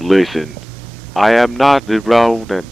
Listen, I am not around and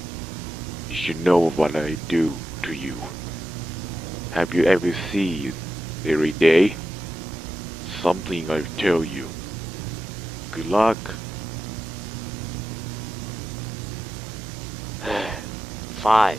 you should know what I do to you. Have you ever seen every day? Something I tell you. Good luck. Fine.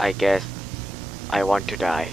I guess I want to die.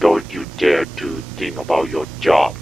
Don't you dare to think about your job.